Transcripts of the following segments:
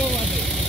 slow on it.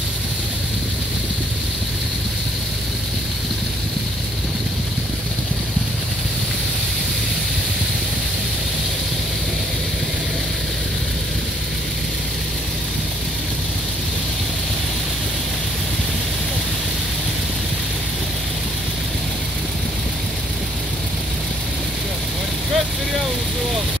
дело называлось.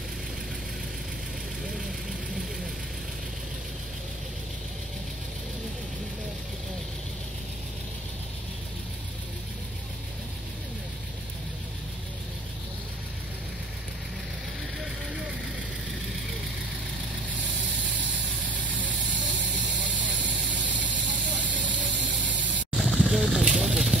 Thank you.